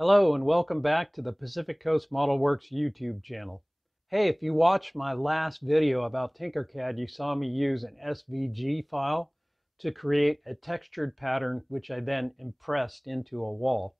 Hello and welcome back to the Pacific Coast Model Works YouTube channel. Hey, if you watched my last video about Tinkercad, you saw me use an SVG file to create a textured pattern which I then impressed into a wall.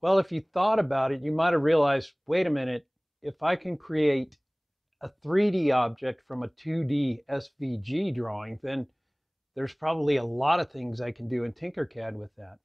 Well, if you thought about it, you might have realized, wait a minute, if I can create a 3D object from a 2D SVG drawing, then there's probably a lot of things I can do in Tinkercad with that.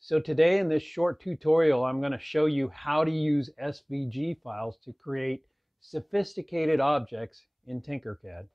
So today in this short tutorial, I'm going to show you how to use SVG files to create sophisticated objects in Tinkercad.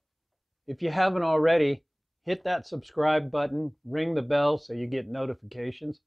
If you haven't already, hit that subscribe button, ring the bell so you get notifications,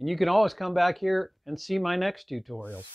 and you can always come back here and see my next tutorials.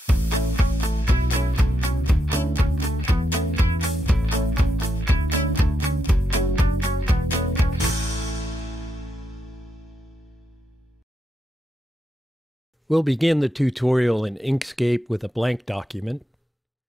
We'll begin the tutorial in Inkscape with a blank document.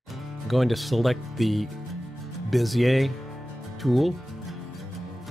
I'm going to select the Bezier tool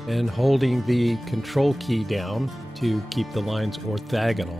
and holding the control key down to keep the lines orthogonal.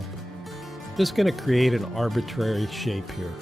Just going to create an arbitrary shape here.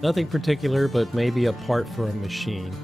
Nothing particular, but maybe a part for a machine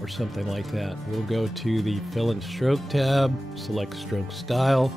or something like that. We'll go to the Fill and Stroke tab, select Stroke Style,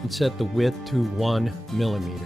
and set the width to 1 millimeter.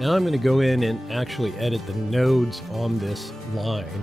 Now I'm going to go in and actually edit the nodes on this line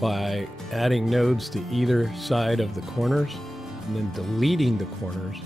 by adding nodes to either side of the corners and then deleting the corners.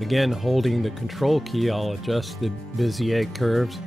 Again, holding the control key, I'll adjust the Bezier curves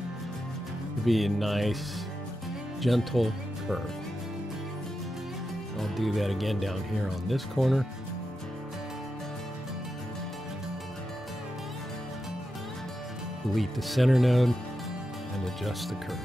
to be a nice, gentle curve. I'll do that again down here on this corner. Delete the center node, and adjust the curve.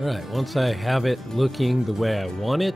Alright, once I have it looking the way I want it,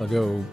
I'll go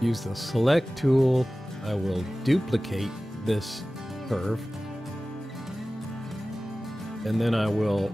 use the select tool. I will duplicate this curve. And then I will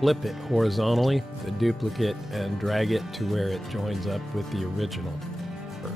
flip it horizontally, the duplicate, and drag it to where it joins up with the original curve.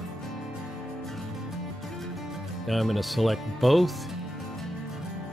Now I'm going to select both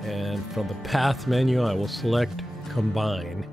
and from the path menu, I will select combine,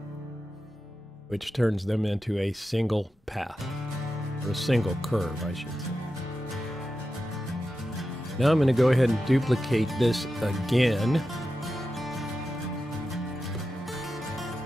which turns them into a single path, or a single curve, I should say. Now I'm going to go ahead and duplicate this again.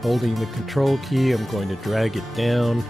Holding the control key, I'm going to drag it down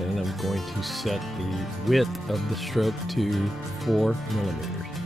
and I'm going to set the width of the stroke to 4 millimeters.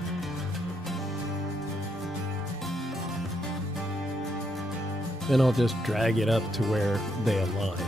Then I'll just drag it up to where they align.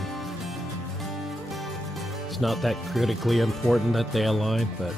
It's not that critically important that they align, but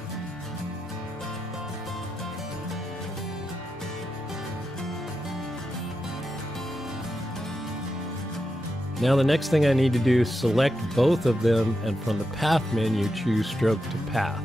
Now the next thing I need to do is select both of them and from the path menu choose stroke to path,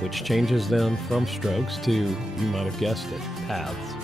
which changes them from strokes to, you might have guessed it, paths.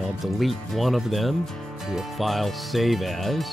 I'll delete one of them to a file save as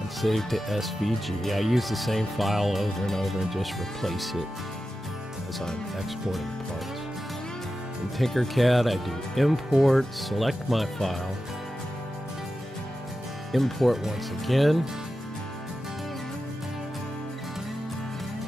and save to SVG. I use the same file over and over and just replace it as I'm exporting parts. In Tinkercad, I do import, select my file, import once again,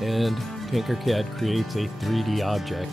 and Tinkercad creates a 3D object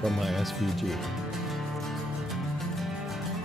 from my SVG.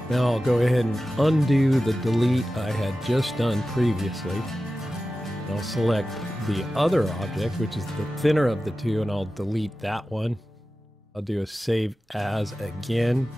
Now I'll go ahead and undo the delete I had just done previously. I'll select the other object, which is the thinner of the two, and I'll delete that one. I'll do a save as again.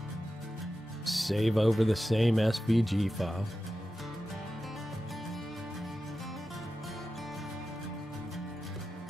Save over the same SVG file.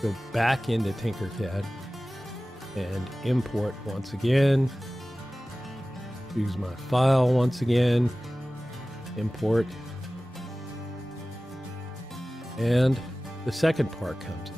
Go back into Tinkercad and import once again. Use my file once again. Import. And the second part comes in.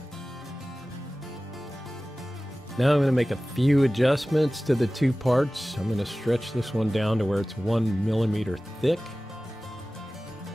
Now I'm going to make a few adjustments to the two parts. I'm going to stretch this one down to where it's one millimeter thick.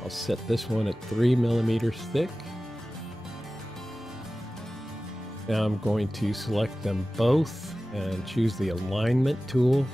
I'll set this one at three millimeters thick. Now I'm going to select them both and choose the alignment tool.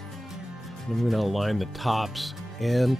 I'm going to align the tops and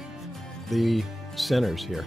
the centers here.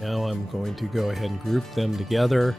Now I'm going to go ahead and group them together.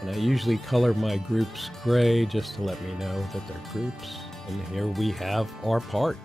And I usually color my groups gray just to let me know that they're groups. And here we have our part.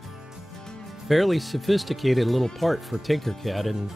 Fairly sophisticated little part for Tinkercad and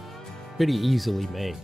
pretty easily made.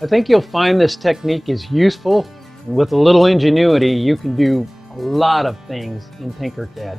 I think you'll find this technique is useful. With a little ingenuity, you can do a lot of things in Tinkercad.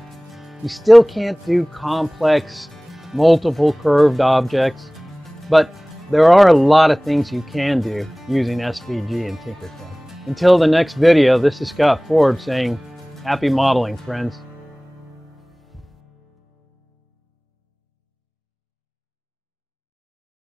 You still can't do complex, multiple curved objects, but there are a lot of things you can do using SVG and Tinkercad. Until the next video, this is Scott Ford saying, happy modeling, friends.